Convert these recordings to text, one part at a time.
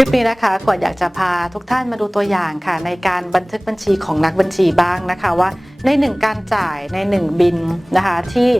คลิปนี้นะคะขวดอยากจะพาทุกท่านมาดูตัวอย่างค่ะ ในการบันทึกบัญชีของนักบัญชีบ้างนะคะว่าในหนึ่งการจ่ายในหนึ่งบินนะคะ ที่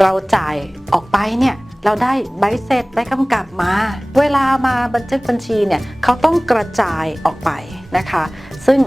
เราจ่ายออกไปเนี่ยเราได้ใบเสร็จใบกำกับมา เวลามาบันทึกบัญชีเนี่ยเขาต้องกระจายออกไปนะคะ ซึ่ง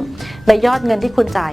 ในยอดเงินที่คุณจ่าย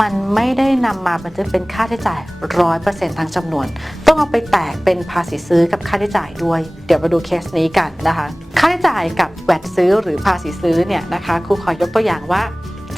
มันไม่ได้นำมาบันทึกเป็นค่าใช้จ่ายร้อยเปอร์เซ็นต์ทั้งจำนวน ต้องเอาไปแตกเป็นภาษีซื้อกับค่าใช้จ่ายด้วย เดี๋ยวมาดูเคสนี้กันนะคะ ค่าใช้จ่ายกับแวดซื้อหรือภาษีซื้อเนี่ยนะคะครูขอยกตัวอย่างว่า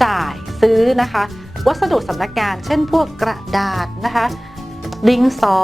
จ่ายซื้อนะคะ วัสดุสำนักงาน เช่น พวกกระดาษนะคะดิงสอ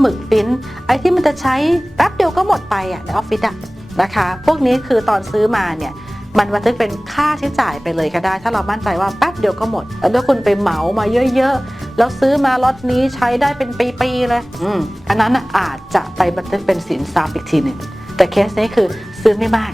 หมึกปิ้นไอ้ที่มันจะใช้แป๊บเดียวก็หมดไปอะในออฟฟิศอะนะคะ พวกนี้คือตอนซื้อมาเนี่ย มันบันทึกเป็นค่าใช้จ่ายไปเลยก็ได้ ถ้าเรามั่นใจว่าแป๊บเดียวก็หมดแล้วถ้าคุณไปเหมามาเยอะๆ แล้วซื้อมาล็อตนี้ใช้ได้เป็นปีๆเลยอืมอันนั้นน่ะอาจจะไปบันทึกเป็นสินทรัพย์อีกทีหนึ่งแต่เคสนี้คือซื้อไม่มาก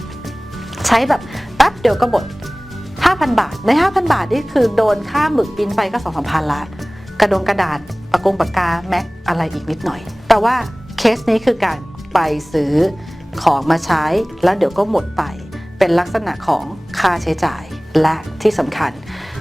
ใช้แบบแป๊บเดียวก็หมด5,000 บาท ใน 5,000 บาทนี่คือโดนค่าหมึกบินไปก็2 3 0 0 0ละกระดงกระดาษปากกงปากกาแม็กอะไรอีกนิดหน่อย แต่ว่าเคสนี้คือการไปซื้อของมาใช้แล้วเดี๋ยวก็หมดไป เป็นลักษณะของค่าใช้จ่ายและที่สำคัญ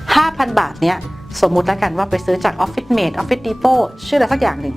5,000 บาทเนี้ยสมมุติแล้วกันว่าไปซื้อจาก Office Mate Office Depot ชื่ออะไรสักอย่างหนึ่ง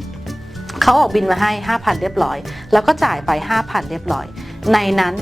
เขาออกบินมาให้ 5,000 เรียบร้อย แล้วก็จ่ายไป 5,000 เรียบร้อย ในนั้น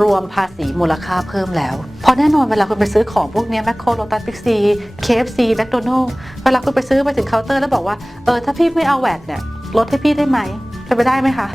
รวมภาษีมูลค่าเพิ่มแล้วเพราะแน่นอนเวลาคุณไปซื้อของพวกเนี้แมคโครโลตัสบิ๊กซีเคฟซีแมคโดนัลเวลาคุณไปซื้อไปถึงเคาน์เตอร์แล้วบอกว่า เออ ถ้าพี่ไม่เอาแวดเนี่ยลดให้พี่ได้ไหมเป็นไปได้ไหมคะ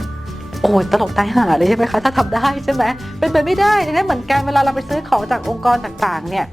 โอ้ยตลกตายหาเลยใช่ไหมคะ ถ้าทำได้ใช่ไหมเป็นไปไม่ได้ดังนั้นเหมือนกันเวลาเราไปซื้อของจากองค์กรต่างๆเนี่ย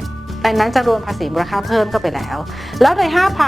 ในนั้นจะรวมภาษีมูลค่าเพิ่มก็ไปแล้ว แล้วใน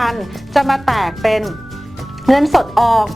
5,000 จะมาแตกเป็นเงินสดออก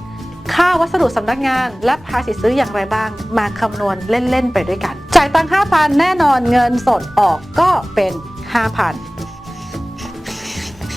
ค่าวัสดุสำนักงาน และภาษีซื้ออย่างไรบ้าง มาคำนวณเล่น ๆ ไปด้วยกัน จ่ายตังค์5,000 แน่นอนเงินสดออกก็เป็น 5,000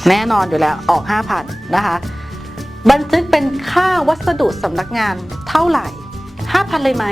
แน่นอนอยู่แล้วออก 5,000 นะคะ บันทึกเป็นค่าวัสดุสำนักงานเท่าไหร่ 5,000 เลยไหม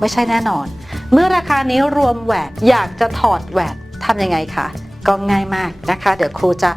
ไม่ใช่แน่นอน เมื่อราคานี้รวมแหวดอยากจะถอดแหวดทำยังไงคะ ก็ง่ายมากนะคะ เดี๋ยวครูจะ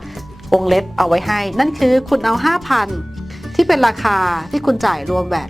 วงเล็บเอาไว้ให้ นั่นคือคุณเอา 5,000 ที่เป็นราคาที่คุณจ่ายรวมแหวด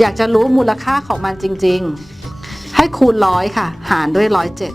อยากจะรู้มูลค่าของมันจริง ๆ ให้คูณร้อยค่ะ หารด้วยร้อยเจ็ด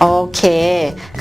โอเค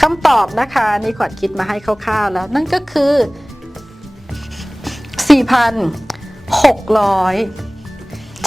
คำตอบนะคะนี่ขวัญคิดมาให้คร่าวๆแล้ว นั่นก็คือ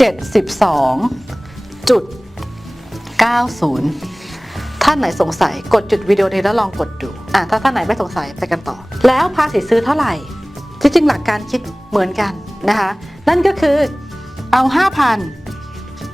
4,672จุด90 ท่านไหนสงสัยกดจุดวิดีโอนี้แล้วลองกดดูอะถ้าท่านไหนไม่สงสัยไปกันต่อ แล้วภาษีซื้อเท่าไหร่ ที่จริงหลักการคิดเหมือนกันนะคะ นั่นก็คือเอา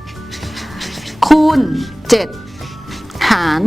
5,000 คูณ 7 หาร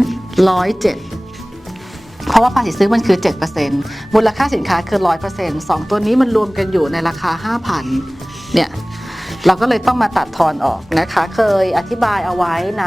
107 เพราะว่าภาษีซื้อมันคือ 7%มูลค่าสินค้าคือ 100% 2ตัวนี้มันรวมกันอยู่ในราคา 5,000เนี่ย เราก็เลยต้องมาตัดทอนออกนะคะ เคยอธิบายเอาไว้ใน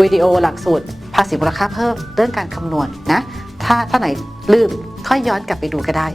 วิดีโอหลักสูตรภาษีมูลค่าเพิ่มเรื่องการคำนวณนะถ้าถ้าไหนลืมค่อยย้อนกลับไปดูก็ได้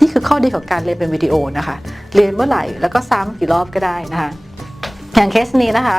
นี่คือข้อดีของการเรียนเป็นวิดีโอนะคะ เรียนเมื่อไหร่แล้วก็ซ้ำกี่รอบก็ได้นะคะอย่างเคสนี้นะคะ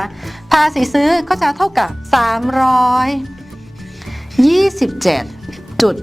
ภาษีซื้อก็จะเท่ากับ 327 จุด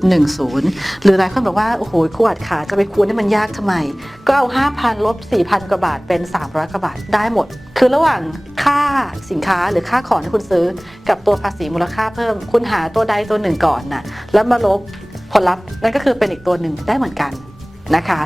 10 หรือหลายคนบอกว่า โอ้โหขวดขาจะไปคูณให้มันยากทำไม ก็เอา 5,000 ลบ 4,000 กว่าบาทเป็น 300 กว่าบาทได้หมด คือระหว่างค่าสินค้าหรือค่าของที่คุณซื้อ กับตัวภาษีมูลค่าเพิ่ม คุณหาตัวใดตัวหนึ่งก่อนนะแล้วมาลบผลลัพธ์นั่นก็คือเป็นอีกตัวหนึ่งได้เหมือนกันนะคะ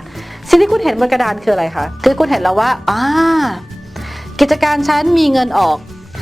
สิ่งที่คุณเห็นบนกระดานคืออะไรคะคือคุณเห็นแล้วว่าอ่ากิจการฉันมีเงินออก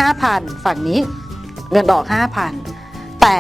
5,000 ฝั่งนี้ เงินออก 5,000 แต่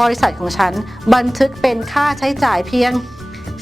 บริษัทของฉัน บันทึกเป็นค่าใช้จ่ายเพียง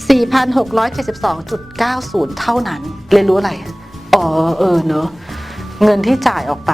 4,672.90 เท่านั้น เรียนรู้อะไร อ๋อเออเนอะเงินที่จ่ายออกไป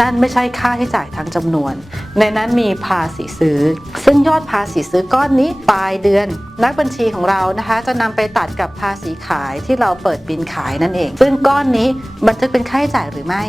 นั่นไม่ใช่ค่าใช้จ่ายทั้งจำนวน ในนั้นมีภาษีซื้อ ซึ่งยอดภาษีซื้อก้อนนี้ปลายเดือน นักบัญชีของเรานะคะ จะนำไปตัดกับภาษีขายที่เราเปิดบินขายนั่นเอง ซึ่งก้อนนี้บันทึกเป็นค่าใช้จ่ายหรือไม่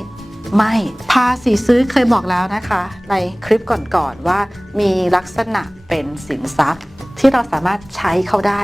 ไม่ภาษีซื้อเคยบอกแล้วนะคะ ในคลิปก่อนๆว่ามีลักษณะเป็นสินทรัพย์ ที่เราสามารถใช้เขาได้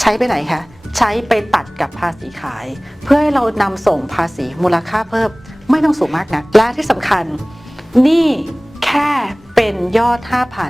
ใช้ไปไหนคะใช้ไปตัดกับภาษีขาย เพื่อให้เรานำส่งภาษีมูลค่าเพิ่มไม่ต้องสูงมากนะและที่สำคัญนี่แค่เป็นยอด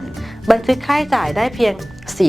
5,000 บันทึกค่าใช้จ่ายได้เพียง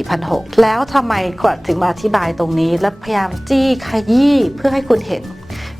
4,600 แล้วทำไมกว่าถึงมาอธิบายตรงนี้ และพยายามจี้ขยี้เพื่อให้คุณเห็น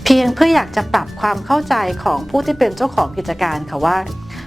เพียงเพื่ออยากจะปรับความเข้าใจของผู้ที่เป็นเจ้าของกิจการค่ะว่า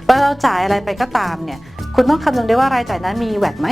เวลาเราจ่ายอะไรไปก็ตามเนี่ยคุณต้องคำนึงได้ว่ารายจ่ายนั้นมีแวดไหม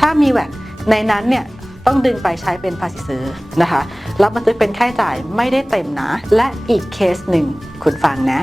ถ้ามีแวดในนั้นเนี่ยต้องดึงไปใช้เป็นภาษีซื้อนะคะแล้วบันทึกเป็นค่าใช้จ่ายไม่ได้เต็มนะและอีกเคสหนึ่งคุณฟังนะ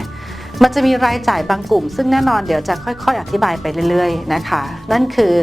มันจะมีรายจ่ายบางกลุ่ม ซึ่งแน่นอนเดี๋ยวจะค่อย ๆ อธิบายไปเรื่อย ๆ นะคะ นั่นคือ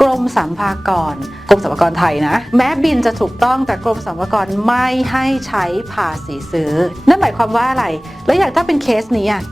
กรมสรรพากร กรมสรรพากรไทยนะ แม้บินจะถูกต้องแต่กรมสรรพากรไม่ให้ใช้ภาษีซื้อ นั่นหมายความว่าอะไร แล้วอย่างถ้าเป็นเคสนี้อะ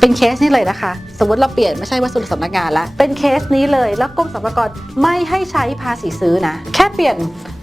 เป็นเคสนี้เลยนะคะ สมมติเราเปลี่ยนไม่ใช่วัสดุสำนักงานละเป็นเคสนี้เลยแล้วกรมสรรพากรไม่ให้ใช้ภาษีซื้อนะ แค่เปลี่ยน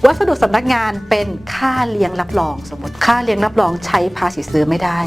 วัสดุสำนักงานเป็นค่าเลี้ยงรับรอง สมมติค่าเลี้ยงรับรองใช้ภาษีซื้อไม่ได้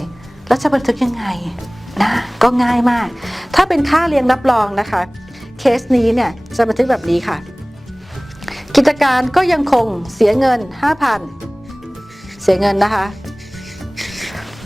แล้วจะบันทึกยังไงนะก็ง่ายมาก ถ้าเป็นค่าเลี้ยงรับรองนะคะ เคสนี้เนี่ยจะบันทึกแบบนี้ค่ะ กิจการก็ยังคงเสียเงิน 5,000 เสียเงินนะคะ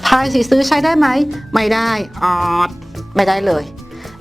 ภาษีซื้อใช้ได้ไหม ไม่ได้ออดไม่ได้เลย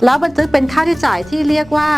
แล้วบันทึกเป็นค่าใช้จ่ายที่เรียกว่า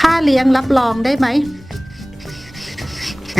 ค่าเลี้ยงรับรองได้ไหม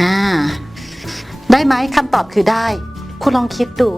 อ่าได้ไหมคำตอบคือได้ คุณลองคิดดู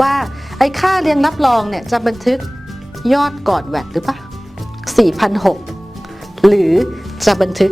ว่าไอ้ค่าเลี้ยงรับรองเนี่ยจะบันทึกยอดก่อนแวดหรือปะ 4,600หรือจะบันทึก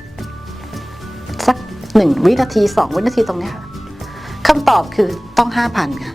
5,000 สัก 1 วินาที 2 วินาทีตรงนี้ค่ะคำตอบคือต้อง 5,000 ค่ะ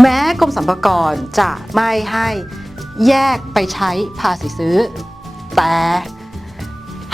แม้กรมสรรพากรจะไม่ให้แยกไปใช้ภาษีซื้อ แต่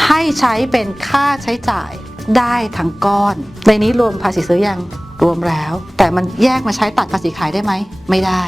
ให้ใช้เป็นค่าใช้จ่ายได้ทั้งก้อน ในนี้รวมภาษีซื้อยังรวมแล้ว แต่มันแยกมาใช้ตัดภาษีขายได้ไหม ไม่ได้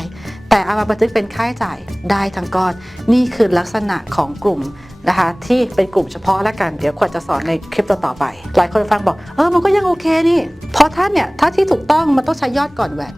แต่เอามาบันทึกเป็นค่าใช้จ่ายได้ทั้งก้อน นี่คือลักษณะของกลุ่มนะคะที่เป็นกลุ่มเฉพาะแล้วกันเดี๋ยวควรจะสอนในคลิปต่อๆไป หลายคนฟังบอกเออมันก็ยังโอเคนี่เพราะถ้าเนี่ยถ้าที่ถูกต้องมันต้องใช้ยอดก่อนแวด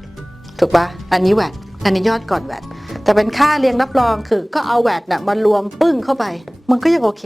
ถูกปะอันนี้แวดอันนี้ยอดก่อนแวดแต่เป็นค่าเรียงรับรองคือก็เอาแวดน่ะมารวมปึ้งเข้าไป มันก็ยังโอเค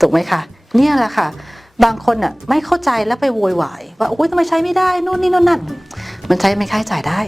ถูกไหมคะเนี่ยแหละค่ะ บางคนน่ะไม่เข้าใจแล้วไปโวยวายว่าโอ้ยทำไมใช้ไม่ได้นู่นนี่นั่นนั่นมันใช้ไม่ค่าใช้จ่ายได้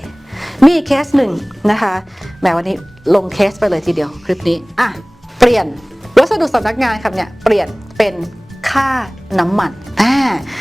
มีเคสหนึ่งนะคะแหมวันนี้ลงเคสไปเลยทีเดียวคลิปนี้อะเปลี่ยนวัสดุสำนักงานครับเนี่ยเปลี่ยนเป็นค่าน้ำมันอ่า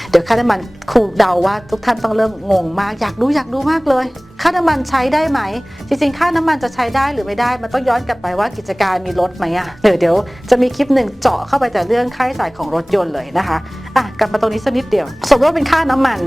เดี๋ยวค่าน้ำมันครูเดาว่าทุกท่านต้องเริ่มงงมาก อยากรู้อยากรู้มากเลย ค่าน้ำมันใช้ได้ไหม จริงๆ ค่าน้ำมันจะใช้ได้หรือไม่ได้ มันต้องย้อนกลับไปว่ากิจการมีรถไหมอะเดี๋ยวเดี๋ยวจะมีคลิปหนึ่งเจาะเข้าไปแต่เรื่องค่าใช้จ่ายของรถยนต์เลยนะคะอะกลับมาตรงนี้สักนิดเดียว สมมติว่าเป็นค่าน้ำมัน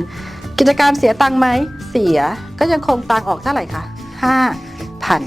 กิจการเสียตังค์ไหมเสียก็ยังคงตังค์ออกเท่าไหร่คะห้าพัน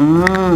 อืม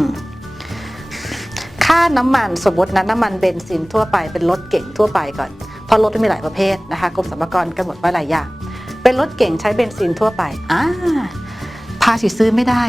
ค่าน้ำมันสมมตินะน้ำมันเบนซินทั่วไปเป็นรถเก่งทั่วไปก่อนเพราะรถมีหลายประเภทนะคะกรมสรรพากรกำหนดไว้หลายอย่าง เป็นรถเก่งใช้เบนซินทั่วไปอ่าภาษีซื้อไม่ได้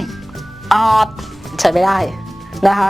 ออดใช้ไม่ได้นะคะ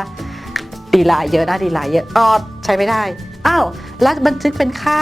ดีลายเยอะนะดีลายเยอะออดใช้ไม่ได้อ้าวแล้วบันทึกเป็นค่า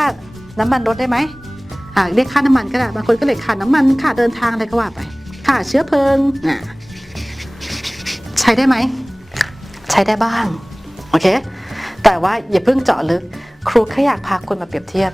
น้ำมันรถได้ไหมอ่า เรียกค่าน้ำมันก็ได้บางคนก็เรียกค่าน้ำมันค่าเดินทางอะไรก็ว่าไปค่าเชื้อเพลิงอะใช้ได้ไหม ใช้ได้บ้าง โอเค แต่ว่าอย่าเพิ่งเจาะลึก ครูแค่อยากพาคุณมาเปรียบเทียบ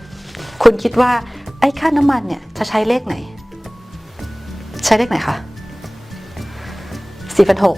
คุณคิดว่าไอ้ค่าน้ำมันเนี่ยจะใช้เลขไหน ใช้เลขไหนคะสี่พันหก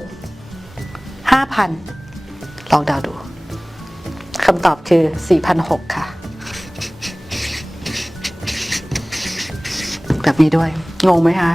ห้าพันลองเดาดูคำตอบคือสี่พันหกค่ะ แบบนี้ด้วย งงไหมคะ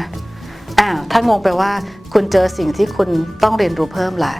อ้าวถ้างงแปลว่า คุณเจอสิ่งที่คุณต้องเรียนรู้เพิ่มละ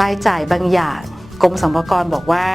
รายจ่ายบางอย่างกรมสรรพากรบอกว่า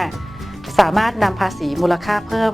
สามารถนำภาษีมูลค่าเพิ่ม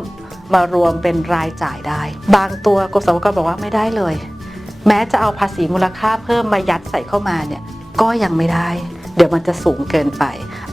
มารวมเป็นรายจ่ายได้ บางตัวกรมสรรพากรบอกว่าไม่ได้เลย แม้จะเอาภาษีมูลค่าเพิ่มมายัดใส่เข้ามาเนี่ยก็ยังไม่ได้ เดี๋ยวมันจะสูงเกินไป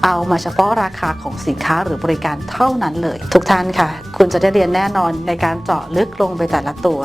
เอามาเฉพาะราคาของสินค้าหรือบริการเท่านั้นเลย ทุกท่านค่ะ คุณจะได้เรียนแน่นอนในการเจาะลึกลงไปแต่ละตัว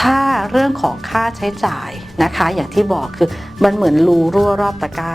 ถ้าเรื่องของค่าใช้จ่ายนะคะ อย่างที่บอกคือมันเหมือนรูรั่วรอบตะกร้า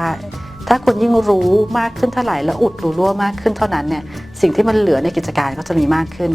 ถ้าคุณยิ่งรู้มากขึ้นเท่าไหร่แล้วอุดรูรั่วมากขึ้นเท่านั้นเนี่ยสิ่งที่มันเหลือในกิจการก็จะมีมากขึ้น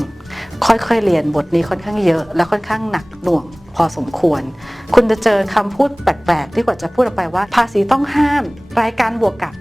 ค่อยๆเรียนบทนี้ค่อนข้างเยอะ และค่อนข้างหนักหน่วงพอสมควร คุณจะเจอคำพูดแปลกๆ ที่กว่าจะพูดออกไปว่า ภาษีต้องห้าม รายการบวกกับ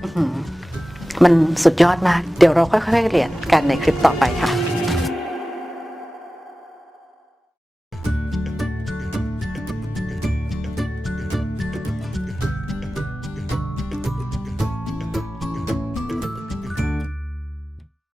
มันสุดยอดมาก เดี๋ยวเราค่อยๆเรียนกันในคลิปต่อไปค่ะ